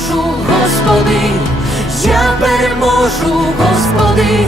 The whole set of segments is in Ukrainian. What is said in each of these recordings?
Переможу, Господи, я переможу, Господи,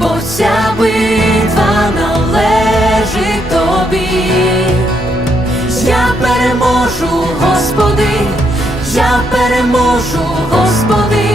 бо вся битва належить тобі. Я переможу, Господи, я переможу, Господи,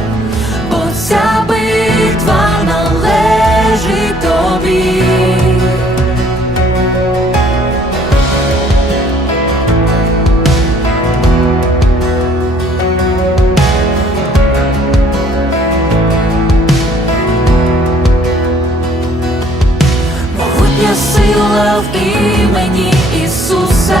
сила в імені Ісуса,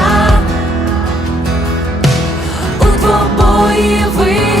у двобої виграє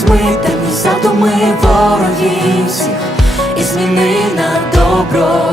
Візьми темні задуми ворогів всіх і зміни на добро,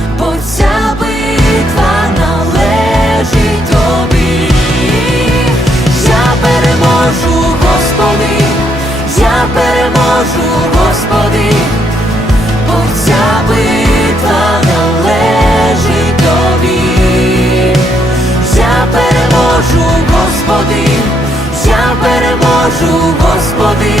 я Господи,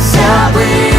ця битва